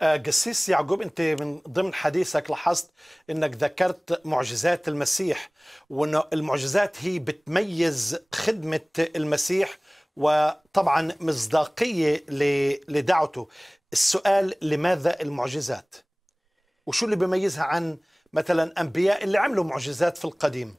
آه، قسيس يعقوب انت من ضمن حديثك لاحظت انك ذكرت معجزات المسيح وإنه المعجزات هي بتميز خدمة المسيح وطبعا مصداقية لدعوته. السؤال لماذا المعجزات؟ وشو اللي بيميزها عن مثلا أنبياء اللي عملوا معجزات في القديم؟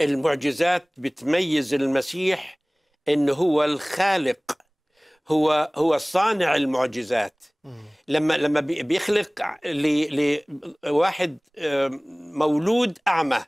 المعجزات بتميز المسيح إنه هو الخالق. هو هو صانع المعجزات. لما لما بي- بيخلق لواحد مولود أعمى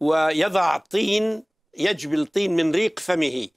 ويضع طين يجبل طين من ريق فمه.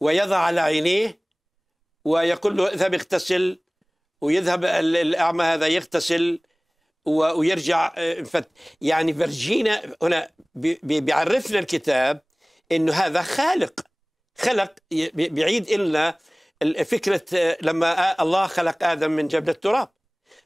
ويضع على عينيه ويقول له اذهب اغتسل ويذهب ال- الأعمى هذا يغتسل ويرجع آه، يعني فرجينا هنا بي- بي- بيعرفنا الكتاب إنه هذا خالق. خلق بيعيد لنا ال- فكرة آه، لما آ- الله خلق آدم من جبل التراب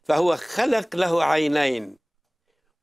فهو خلق له عينين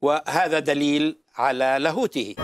وهذا دليل على لاهوته.